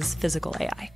is physical AI.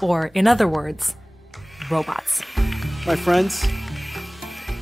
Or, in other words, robots. My friends,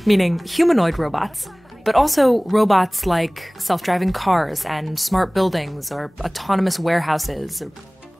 Meaning humanoid robots, but also robots like self driving cars and smart buildings or autonomous warehouses or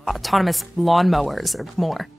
autonomous lawnmowers or more.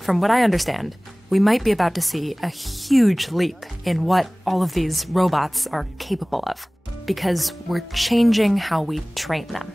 From what I understand, we might be about to see a huge leap in what all of these robots are capable of, because we're changing how we train them.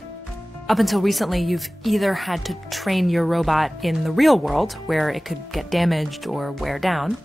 Up until recently, you've either had to train your robot in the real world, where it could get damaged or wear down,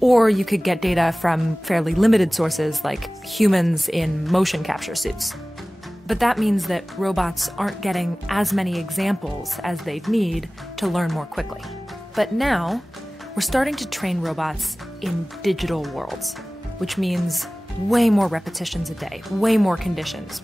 or you could get data from fairly limited sources like humans in motion capture suits. But that means that robots aren't getting as many examples as they'd need to learn more quickly. But now, we're starting to train robots in digital worlds, which means way more repetitions a day, way more conditions,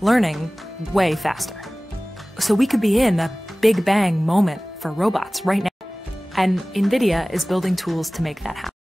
learning way faster. So we could be in a big bang moment for robots right now. And NVIDIA is building tools to make that happen.